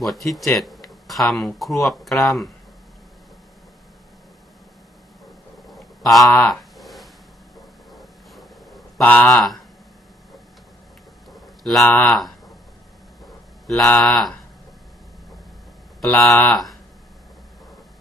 บทที่เจ็ดคำควบกล้ำปลาปลาลา ลา ปลา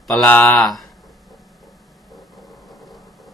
ปลา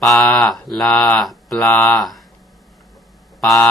ปลา ลา ปลา ปลา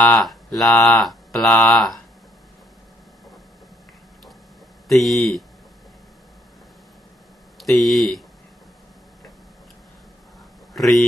ลา ปลา ตี ตี รี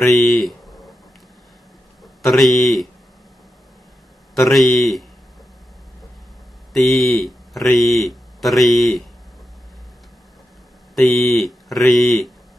รี ตรี ตรี ตี รี ตรี ตี รี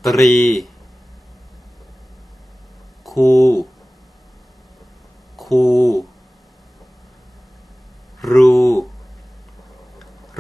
ตรี คู คู รู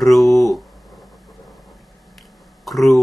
รู ครู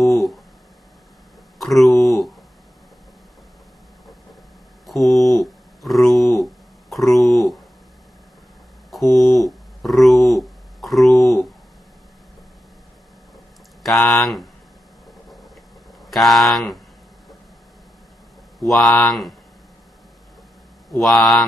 ครูคูรู ครูคูรู ครู กลาง กลาง วาง วาง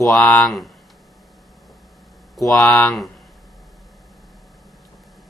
กวาง กวาง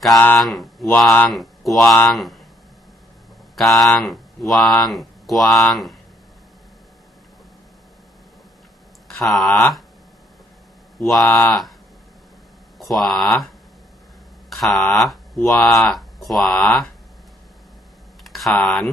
กลาง วาง กวาง กลาง วาง กวาง ขา วา ขวา ขา วา ขวา ขาน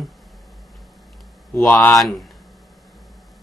วาน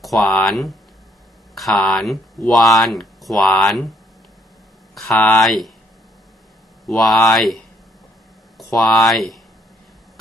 ขวาน ขาน วาน ขวาน คาย วาย ควาย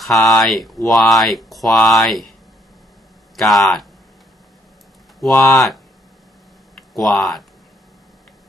คาย วาย ควาย กาด วาด กวาด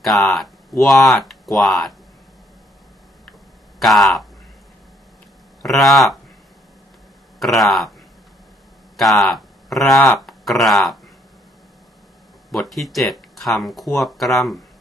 กาด วาด กวาด กาบ ราบ กราบ กาบ ราบ กราบ บทที่เจ็ดคำควบกล้ำ